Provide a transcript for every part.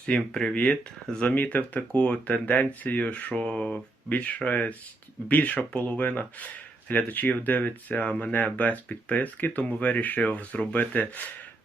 Всім привіт! Замітив таку тенденцію, що більша, більша половина глядачів дивиться мене без підписки, тому вирішив зробити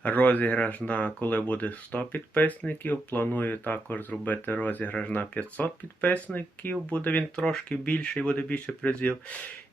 розіграш на коли буде 100 підписників. Планую також зробити розіграш на 500 підписників. Буде він трошки більший, буде більше призів.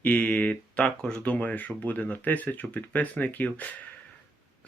І також думаю, що буде на 1000 підписників.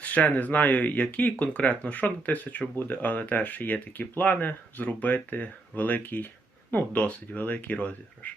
Ще не знаю, який конкретно, що на тисячу буде, але теж є такі плани зробити великий, ну, досить великий розіграш.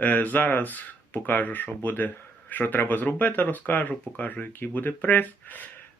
Е, зараз покажу, що буде, що треба зробити, розкажу, покажу, який буде приз,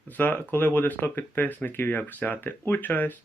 за, коли буде 100 підписників, як взяти участь.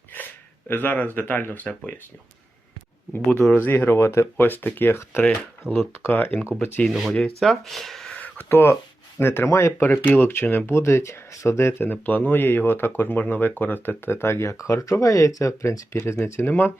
Е, Зараз детально все поясню. Буду розігрувати ось таких три лотка інкубаційного яйця. Хто не тримає перепілок чи не буде садити, не планує. Його також можна використати так, як харчове яйце, в принципі, різниці нема.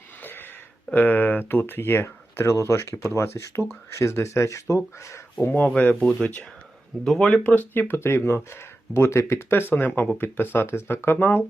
Е, тут є три лоточки по 20 штук, 60 штук. Умови будуть доволі прості. Потрібно бути підписаним або підписатись на канал.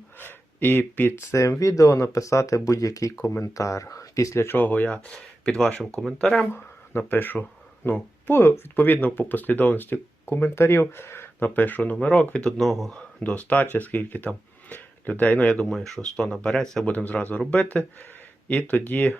І під цим відео написати будь-який коментар. Після чого я під вашим коментарем напишу, ну, по, відповідно по послідовності коментарів, напишу номерок від 1 до 100, чи скільки там людей. Ну, я думаю, що 100 набереться, будемо зразу робити. І тоді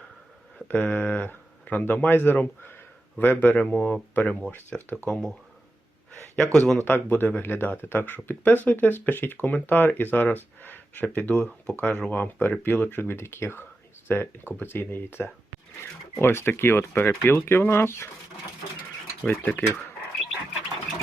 е, рандомайзером виберемо переможця в такому. Якось воно так буде виглядати. Так що підписуйтесь, пишіть коментар, і зараз ще піду покажу вам перепілочок, від яких це інкубаційне яйце. Ось такі от перепілки в нас. Від таких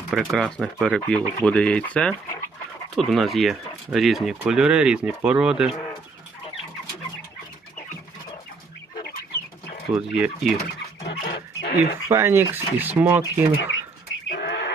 прекрасних перепілок буде яйце. Тут у нас є різні кольори, різні породи. Тут є і, і Фенікс, і Смокінг,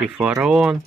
і Фараон,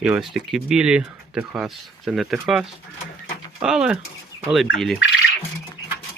і ось такі білі. Техас. Це не Техас, але, але білі.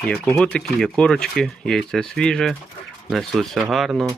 Є коготики, є корочки, яйце свіже, несуться гарно.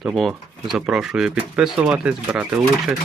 Тому запрошую підписуватись, брати участь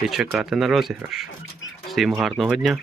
і чекати на розіграш. Всім гарного дня!